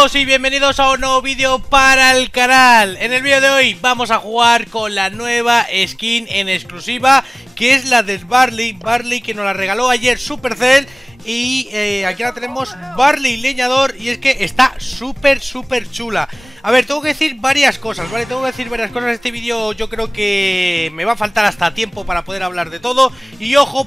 todos y bienvenidos a un nuevo vídeo para el canal En el vídeo de hoy vamos a jugar con la nueva skin en exclusiva Que es la de Barley, Barley que nos la regaló ayer Supercell Y eh, aquí la tenemos Barley Leñador y es que está súper súper chula a ver, tengo que decir varias cosas, ¿vale? Tengo que decir varias cosas. Este vídeo yo creo que me va a faltar hasta tiempo para poder hablar de todo. Y ojo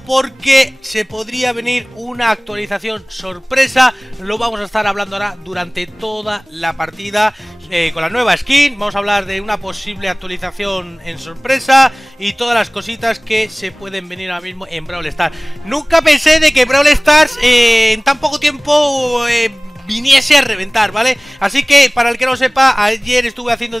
porque se podría venir una actualización sorpresa. Lo vamos a estar hablando ahora durante toda la partida eh, con la nueva skin. Vamos a hablar de una posible actualización en sorpresa y todas las cositas que se pueden venir ahora mismo en Brawl Stars. Nunca pensé de que Brawl Stars eh, en tan poco tiempo... Eh, viniese a reventar, ¿vale? Así que, para el que no sepa, ayer estuve haciendo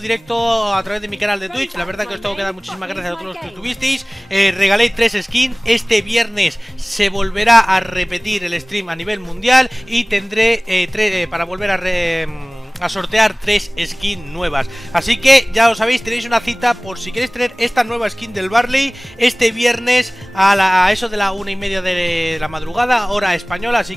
directo a través de mi canal de Twitch. La verdad que os tengo que dar muchísimas gracias a todos los que estuvisteis. Eh, Regalé tres skins. Este viernes se volverá a repetir el stream a nivel mundial Y tendré eh, tres, eh, para volver a... Re a sortear tres skins nuevas. Así que ya lo sabéis, tenéis una cita por si queréis tener esta nueva skin del Barley este viernes a, eso de la una y media de la madrugada, hora española. Así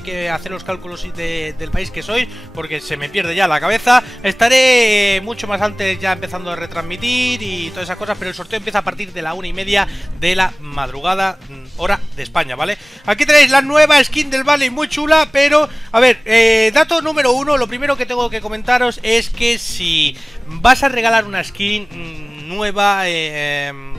que hacer los cálculos del país que sois, porque se me pierde ya la cabeza. Estaré mucho más antes ya empezando a retransmitir y todas esas cosas, pero el sorteo empieza a partir de la una y media de la madrugada, mm, hora de España, ¿vale? Aquí tenéis la nueva skin del Barley, muy chula, pero, a ver, eh, dato número uno, lo primero que tengo que comentar es que si vas a regalar una skin nueva eh, em,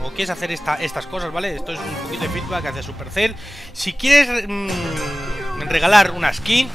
o quieres hacer estas cosas, ¿vale? Esto es un poquito de feedback hacia Supercell. Si quieres mm, regalar una skin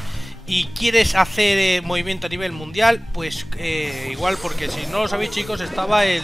y quieres hacer eh, movimiento a nivel mundial, pues eh, igual, porque si no lo sabéis, chicos, estaba el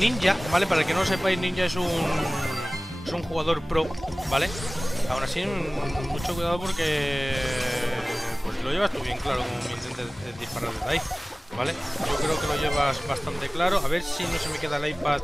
Ninja, ¿vale? Para el que no lo sepáis, Ninja es un, es un jugador pro, ¿vale? Aún así, mucho cuidado porque lo llevas tú bien claro como me intentes disparar desde ahí. ¿Vale? Yo creo que lo llevas bastante claro. A ver si no se me queda el iPad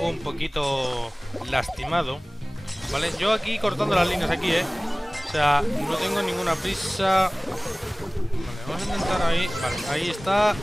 un poquito lastimado. ¿Vale? Yo aquí cortando las líneas aquí, ¿eh? O sea, no tengo ninguna prisa. Vale, vamos a intentar ahí. Vale, ahí está.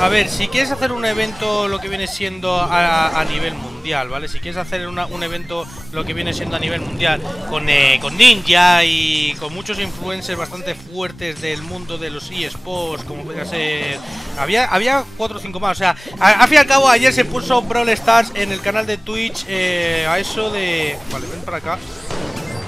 A ver, si quieres hacer un evento lo que viene siendo a, nivel mundial, Si quieres hacer un evento lo que viene siendo a nivel mundial con, eh, con Ninja y con muchos influencers bastante fuertes del mundo de los eSports, como puede ser... Había, había 4 o 5 más, o sea, a, fin y al cabo ayer se puso Brawl Stars en el canal de Twitch eh, a eso de... Vale, ven para acá.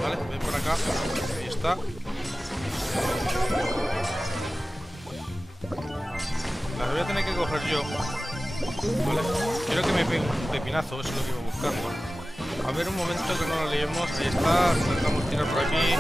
Vale, ven por acá. Ahí está. Las voy a tener que coger yo. Vale. Quiero que me pegue un pepinazo, eso es lo que iba buscando. A ver un momento que no lo leemos. Ahí está. Intentamos tirar por aquí.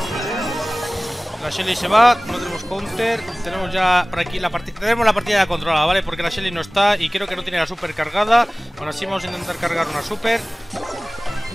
La Shelly se va, no tenemos counter. Tenemos ya por aquí la partida. Tenemos la partida ya controlada, ¿vale? Porque la Shelly no está y creo que no tiene la super cargada. Aún así vamos a intentar cargar una super.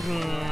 Mm.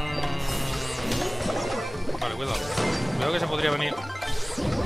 Vale, cuidado. Cuidado que se podría venir.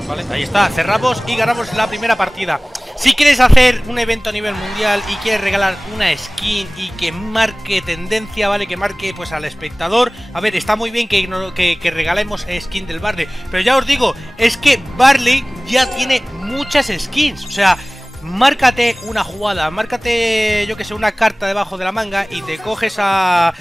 Vale, ahí está. Cerramos y ganamos la primera partida. Si quieres hacer un evento a nivel mundial y quieres regalar una skin y que marque tendencia, ¿vale? Que marque pues al espectador. A ver, está muy bien que, que, regalemos skin del Barley. Pero ya os digo, es que Barley ya tiene muchas skins. O sea, márcate una jugada, márcate, yo que sé, una carta debajo de la manga y te coges a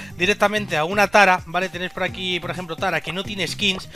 directamente a una Tara, ¿vale? Tenéis por aquí, por ejemplo, Tara que no tiene skins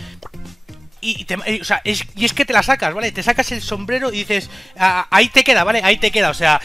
y, o sea, es, y es que te la sacas, ¿vale? Te sacas el sombrero y dices, ah, ahí te queda, ¿vale? Ahí te queda, o sea...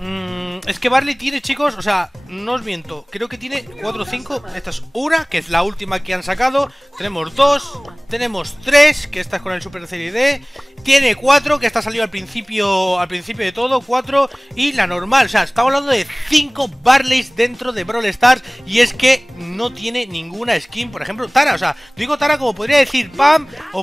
Mm, es que Barley tiene, chicos, o sea, no os miento, creo que tiene 4 o 5. Esta es una, que es la última que han sacado. Tenemos dos, tenemos tres, que esta es con el Super Serie D. Tiene cuatro, que esta salió al principio al principio de todo, cuatro. Y la normal, o sea, estamos hablando de cinco Barleys dentro de Brawl Stars. Y es que no tiene ninguna skin, por ejemplo, Tara. O sea, digo Tara como podría decir Pam, o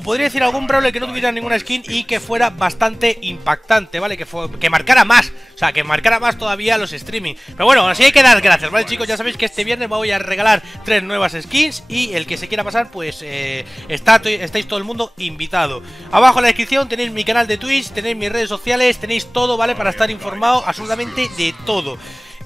podría decir algún Brawler que no tuviera ninguna skin y que fuera bastante impactante, ¿vale? Que, que marcara más, o sea, que marcara cara más todavía los streaming. Pero bueno, así hay que dar gracias, ¿vale chicos? Ya sabéis que este viernes voy a regalar tres nuevas skins y el que se quiera pasar, pues eh, está, estáis todo el mundo invitado. Abajo en la descripción tenéis mi canal de Twitch, tenéis mis redes sociales, tenéis todo, ¿vale? Para estar informado absolutamente de todo.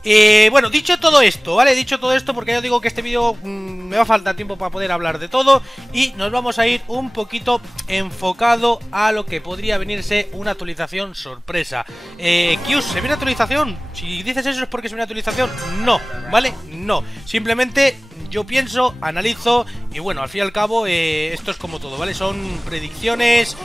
Eh, bueno, dicho todo esto, ¿vale? Dicho todo esto porque ya digo que este vídeo mm, me va a faltar tiempo para poder hablar de todo Y nos vamos a ir un poquito enfocado a lo que podría venirse una actualización sorpresa eh, ¿se viene actualización? Si dices eso es porque se viene actualización No, ¿vale? No, simplemente yo pienso, analizo Y bueno, al fin y al cabo, eh, esto es como todo, ¿vale? Son predicciones.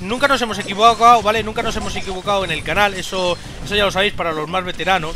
Nunca nos hemos equivocado, ¿vale? Nunca nos hemos equivocado en el canal. Eso, eso ya lo sabéis para los más veteranos.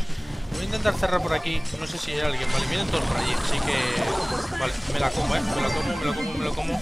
Voy a intentar cerrar por aquí. No sé si hay alguien, ¿vale? Vienen todos por allí, así que... Vale, me la como, ¿eh? Me la como, me la como, me la como.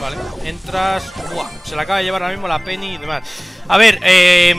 Vale, entras... Buah, se la acaba de llevar ahora mismo la Penny y demás. A ver, eh...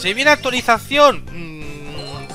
Si viene actualización... Mm,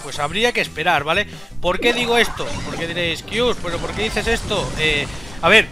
pues habría que esperar, ¿vale? ¿Por qué digo esto? Porque diréis, Qs, pero ¿por qué dices esto? Eh, a ver,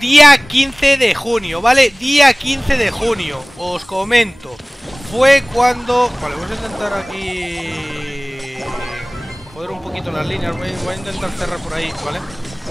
día 15 de junio, ¿vale? Día 15 de junio, os comento. Fue cuando... Vale, vamos a intentar aquí... Joder un poquito las líneas, voy, a intentar cerrar por ahí, ¿vale?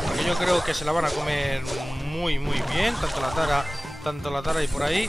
Porque yo creo que se la van a comer muy, muy bien, tanto la Tara tanto la Tara y por ahí.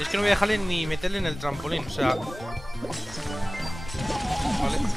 Es que no voy a dejarle ni meterle en el trampolín, o sea... Vale,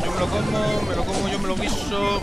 yo me lo como, me lo como, yo me lo guiso.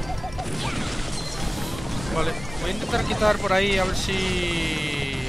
Vale, voy a intentar quitar por ahí a ver si...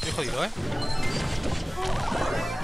Estoy jodido, ¿eh?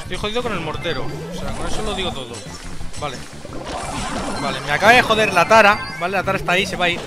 Estoy jodido con el mortero. O sea, con eso lo digo todo. Vale. Vale, me acaba de joder la tara. Vale, la tara está ahí, se va a ir.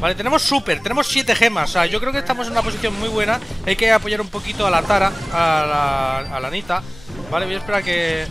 Vale, tenemos super, tenemos 7 gemas O sea, yo creo que estamos en una posición muy buena Hay que apoyar un poquito a la Tara A la, a la Anita Vale, voy a esperar que...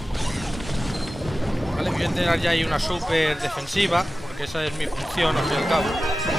Vale, voy a tener ya ahí una super defensiva Porque esa es mi función, al fin y al cabo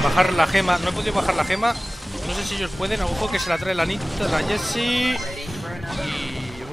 Bajar la gema, no he podido bajar la gema No sé si ellos pueden, ojo que se la trae la Anita, la Jessie Y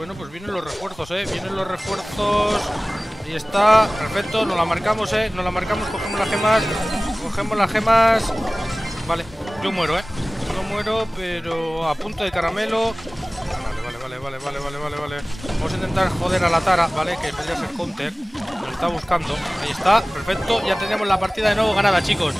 bueno, pues vienen los refuerzos, eh Vienen los refuerzos. Ahí está, perfecto, nos la marcamos, eh Nos la marcamos, cogemos las gemas Cogemos las gemas. Vale, yo muero, eh No muero, pero a punto de caramelo. Vale, vale, vale, vale, vale, vale, vale Vamos a intentar joder a la Tara, ¿vale? Que podría ser counter Nos está buscando. Ahí está, perfecto Ya tenemos la partida de nuevo ganada, chicos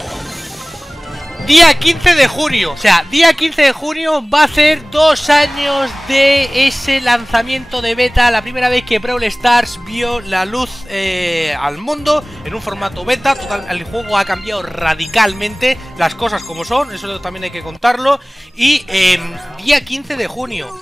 Día 15 de junio, o sea, día 15 de junio va a ser dos años de ese lanzamiento de beta La primera vez que Brawl Stars vio la luz eh, al mundo en un formato beta. Total, El juego ha cambiado radicalmente, las cosas como son, eso también hay que contarlo. Y em, día 15 de junio.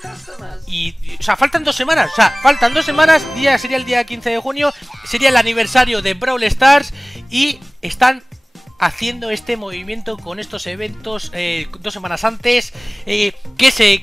Y, o sea, faltan dos semanas, o sea, faltan dos semanas, día sería el día 15 de junio, sería el aniversario de Brawl Stars y están haciendo este movimiento con estos eventos eh, dos semanas antes eh, ¿qué, se,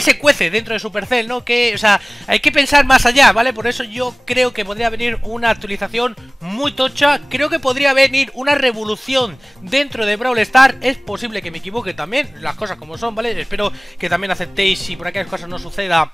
se cuece dentro de Supercell, ¿no? Que, o sea, hay que pensar más allá, ¿vale? Por eso yo creo que podría venir una actualización muy tocha Creo que podría venir una revolución dentro de Brawl Stars Es posible que me equivoque también, las cosas como son, ¿vale? Espero que también aceptéis si por aquellas cosas no suceda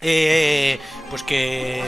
eh, pues que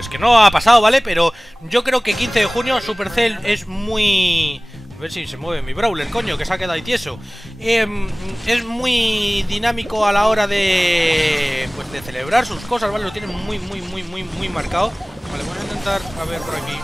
pues que no ha pasado, ¿vale? Pero yo creo que 15 de junio Supercell es muy... A ver si se mueve mi Brawler, coño, que se ha quedado ahí tieso. Em, Es muy dinámico a la hora de... Pues de celebrar sus cosas, ¿vale? Lo tiene muy, muy, muy, muy, muy marcado. Vale, voy a intentar, a ver por aquí.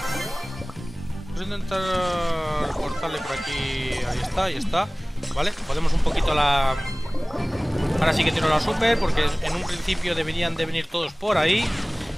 Vamos a intentar cortarle por aquí. Ahí está, ahí está. Vale, podemos un poquito la... Ahora sí que tiro la super Porque en un principio deberían de venir todos por ahí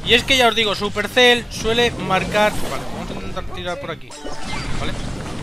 y es que ya os digo, Supercell suele marcar... Vale, vamos a intentar tirar por aquí. ¿Vale?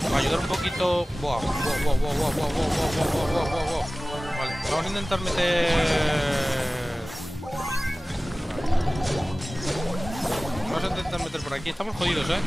Para ayudar un poquito... Vale, vamos a intentar meter... Vamos a intentar meter por aquí. Estamos jodidos, ¿eh?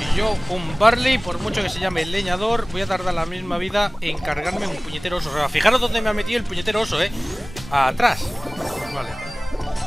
Y yo, un Barley, por mucho que se llame leñador, voy a tardar la misma vida en cargarme un puñetero oso. O sea, fijaros dónde me ha metido el puñetero oso, ¿eh? Atrás. Vale.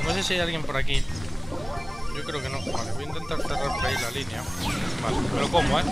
No sé si hay alguien por aquí. Yo creo que no. Vale, voy a intentar cerrar por ahí la línea. Vale, me lo como, ¿eh?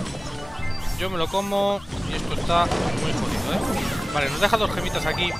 Yo me lo como y esto está muy jodido, ¿eh? Vale, nos deja dos gemitas aquí.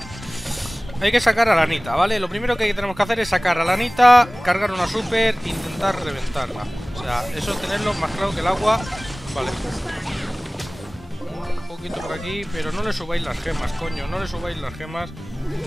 Hay que sacar a la Anita, ¿vale? Lo primero que tenemos que hacer es sacar a la Anita, cargar una super e intentar reventarla. O sea, eso tenerlo más claro que el agua. Vale. Un poquito por aquí, pero no le subáis las gemas, coño. No le subáis las gemas.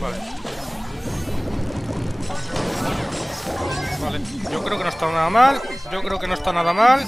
Vale. Vale, yo creo que no está nada mal Yo creo que no está nada mal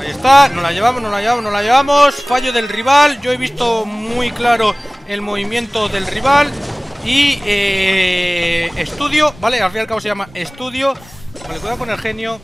Ahí está, nos la llevamos, nos la llevamos, nos la llevamos Fallo del rival, yo he visto muy claro el movimiento del rival Y eh, estudio, vale, al fin y al cabo se llama estudio. Vale, cuidado con el genio.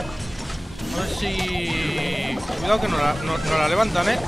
A ver si... Cuidado que no la, no, la levantan, eh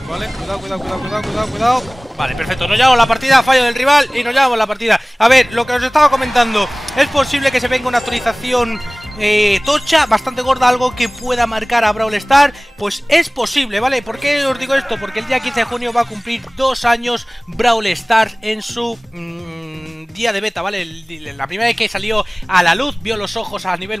Vale, cuidado, cuidado, cuidado, cuidado, cuidado, cuidado Vale, perfecto, nos llevamos la partida, fallo del rival y nos llevamos la partida A ver, lo que os estaba comentando Es posible que se venga una actualización eh, tocha, bastante gorda, algo que pueda marcar a Brawl Stars, pues es posible, ¿vale? ¿Por qué os digo esto? Porque el día 15 de junio va a cumplir dos años Brawl Stars en su mm, día de beta, ¿vale? la primera vez que salió a la luz, vio los ojos a nivel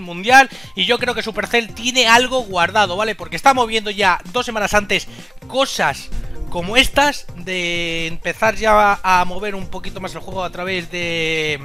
mundial y yo creo que Supercell tiene algo guardado, ¿vale? Porque estamos viendo ya dos semanas antes cosas como estas de empezar ya a mover un poquito más el juego a través de,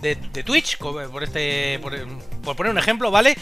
de, Twitch, por, este, por, poner un ejemplo, ¿vale?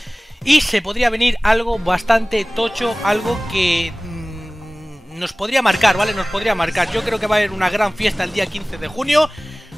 Y se podría venir algo bastante tocho, algo que mm, nos podría marcar, ¿vale? Nos podría marcar. Yo creo que va a haber una gran fiesta el día 15 de junio.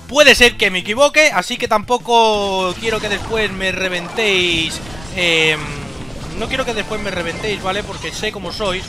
Puede ser que me equivoque, así que tampoco quiero que después me reventéis... Eh, no quiero que después me reventéis, ¿vale? Porque sé cómo sois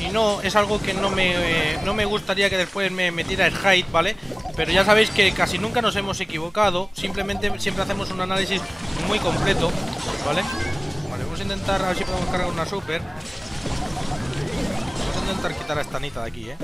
y no, es algo que no me, eh, no me gustaría que después me metiera el hate, ¿vale? Pero ya sabéis que casi nunca nos hemos equivocado, simplemente siempre hacemos un análisis muy completo, ¿vale? Vale, vamos a intentar a ver si podemos cargar una super. Vamos a intentar quitar a esta Anita de aquí, ¿eh?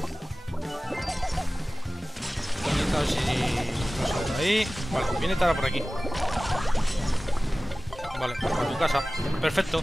a ver si no ahí. Vale, viene Tara por aquí. Vale, a tu casa. Perfecto.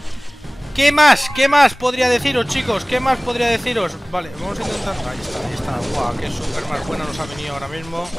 ¿Qué más? ¿Qué más podría deciros, chicos? ¿Qué más podría deciros? Vale, vamos a intentar... Ahí está, ahí está. Guau, qué super más buena nos ha venido ahora mismo.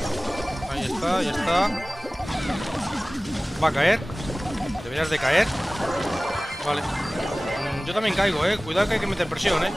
Ahí está, ahí está. Va a caer. Deberías de caer. Vale. Mm, yo también caigo, eh. Cuidado que hay que meter presión, eh.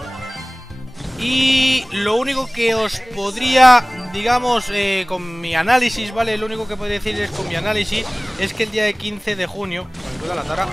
Y lo único que os podría, digamos, eh, con mi análisis, ¿vale? Lo único que podría decir es con mi análisis es que el día de 15 de junio... Cuida la tara.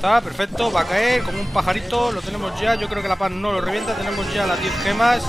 Está, perfecto, va a caer como un pajarito Lo tenemos ya, yo creo que la paz no lo revienta Tenemos ya las 10 gemas.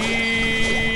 Y...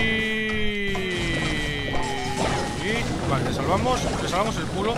Vale, le salvamos Le salvamos el culo.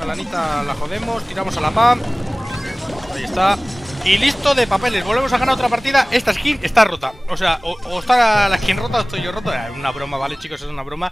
A la Anita la jodemos, tiramos a la PAM Ahí está. Y listo de papeles, volvemos a ganar otra partida. Esta skin está rota, o sea, o, está la skin rota o estoy yo roto Es una broma, ¿vale chicos? Es una broma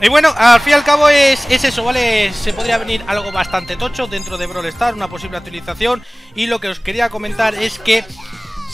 y bueno, al fin y al cabo es, es, eso, ¿vale? Se podría venir algo bastante tocho dentro de Brawl Stars, una posible actualización Y lo que os quería comentar es que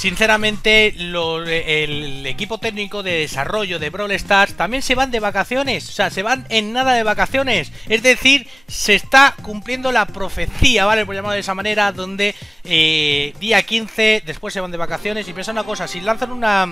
Sinceramente, el equipo técnico de desarrollo de Brawl Stars también se van de vacaciones. O sea, se van en nada de vacaciones. Es decir, se está cumpliendo la profecía, ¿vale? Por llamarlo de esa manera, donde eh, día 15, después se van de vacaciones. Y piensa una cosa, si lanzan una,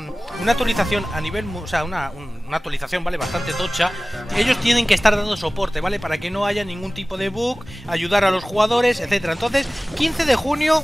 actualización a nivel, o sea, una, una actualización, ¿vale? Bastante tocha, ellos tienen que estar dando soporte, ¿vale? Para que no haya ningún tipo de bug, ayudar a los jugadores, etcétera. Entonces, 15 de junio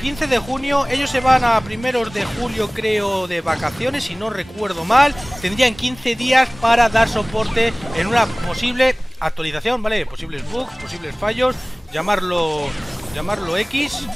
15 de junio, ellos se van a primeros de julio creo de vacaciones, si no recuerdo mal. Tendrían 15 días para dar soporte en una posible actualización, ¿vale? Posibles bugs, posibles fallos, llamarlo llamarlo X.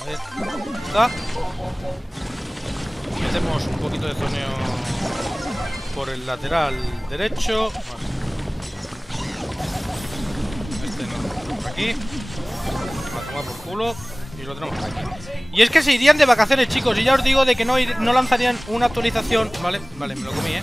A ver, está. Metemos un poquito de zoneo por el lateral derecho. Este no, por aquí. A tomar por culo y lo tenemos aquí Y es que se irían de vacaciones, chicos Y ya os digo de que no, no lanzarían una actualización Vale, vale, me lo comí, ¿eh?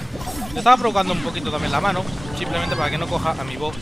Me estaba provocando un poquito también la mano Simplemente para que no coja a mi bot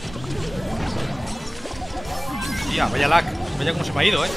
Tía, vaya lag Vaya como se me ha ido, ¿eh?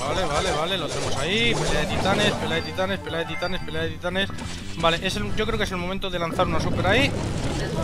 Vale, vale, vale, lo tenemos ahí Pelea de titanes, pelea de titanes, pelea de titanes, pelea de titanes Vale, es yo creo que es el momento de lanzar una super ahí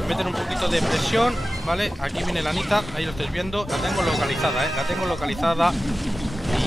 Meter un poquito de presión Vale, aquí viene la Anita, ahí lo estáis viendo La tengo localizada, eh, la tengo localizada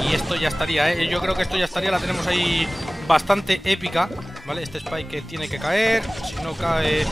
Y esto ya estaría, eh Yo creo que esto ya estaría, la tenemos ahí Bastante épica, ¿vale? Este spike que tiene que caer Si no cae...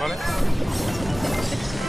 ¿Vale?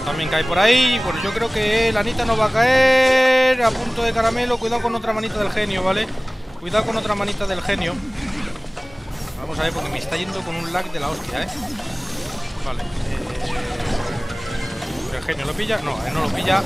También cae por ahí. Bueno, yo creo que la Anita no va a caer. A punto de caramelo. Cuidado con otra manita del genio, ¿vale? Cuidado con otra manita del genio. Vamos a ver, porque me está yendo con un lag de la hostia, ¿eh? Vale. Eh... ¿El genio lo pilla? No, él no lo pilla.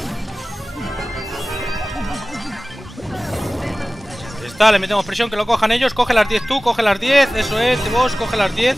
Está, le metemos presión, que lo cojan ellos. Coge las 10 tú, coge las 10. Eso es, vos, coge las 10.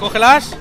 Cógelas.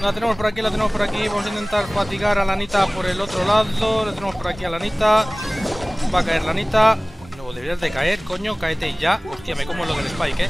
La tenemos por aquí, la tenemos por aquí. Vamos a intentar fatigar a la Anita por el otro lado. La tenemos por aquí a la Anita. Va a caer la Anita. No, deberías de caer, coño. Cáete ya. Hostia, me como lo del Spike, eh.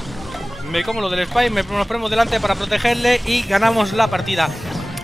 Me como lo del Spike. Me, nos ponemos delante para protegerle y ganamos la partida.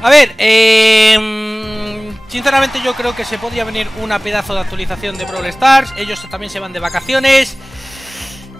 A ver, eh, sinceramente yo creo que se podría venir una pedazo de actualización de Brawl Stars. Ellos también se van de vacaciones.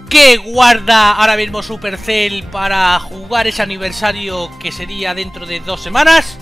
que guarda ahora mismo Supercell para jugar ese aniversario que sería dentro de dos semanas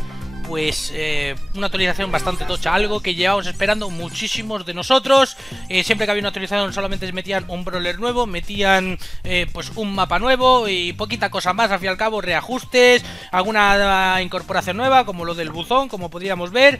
pues eh, una actualización bastante tocha, algo que llevamos esperando muchísimos de nosotros. Eh, siempre que había una actualización solamente metían un brawler nuevo, metían eh, pues un mapa nuevo y poquita cosa más, al fin y al cabo reajustes, alguna incorporación nueva como lo del buzón, como podríamos ver.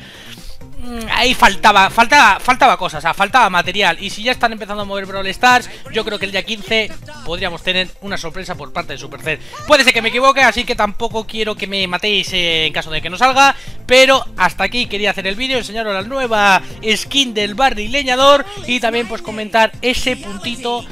Mm, ahí faltaba, faltaba, faltaba cosas, o sea, faltaba material. Y si ya están empezando a mover Brawl Stars, yo creo que el día 15 podríamos tener una sorpresa por parte de Supercell. Puede ser que me equivoque, así que tampoco quiero que me matéis en caso de que no salga. Pero hasta aquí quería hacer el vídeo, enseñaros la nueva skin del Barney Leñador y también pues comentar ese puntito,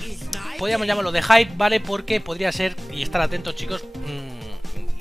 podríamos llamarlo de hype, ¿vale? Porque podría ser, y estar atentos chicos... Mmm,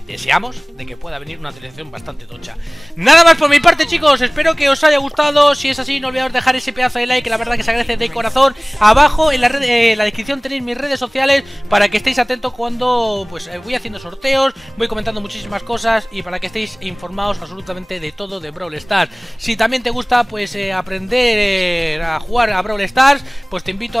deseamos de que pueda venir una actualización bastante tocha. Nada más por mi parte, chicos. Espero que os haya gustado. Si es así, no olvidéis dejar ese pedazo de like, que la verdad que se agradece de corazón. Abajo en la, red, eh, la descripción tenéis mis redes sociales para que estéis atentos cuando pues eh, voy haciendo sorteos, voy comentando muchísimas cosas y para que estéis informados absolutamente de todo de Brawl Stars. Si también te gusta pues eh, aprender a jugar a Brawl Stars, pues te invito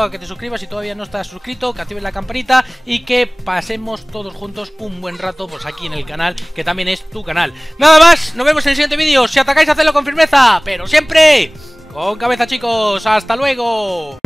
a que te suscribas si todavía no estás suscrito, que actives la campanita y que pasemos todos juntos un buen rato pues aquí en el canal, que también es tu canal. Nada más, nos vemos en el siguiente vídeo. Si atacáis, hacedlo con firmeza, pero siempre con cabeza, chicos. ¡Hasta luego!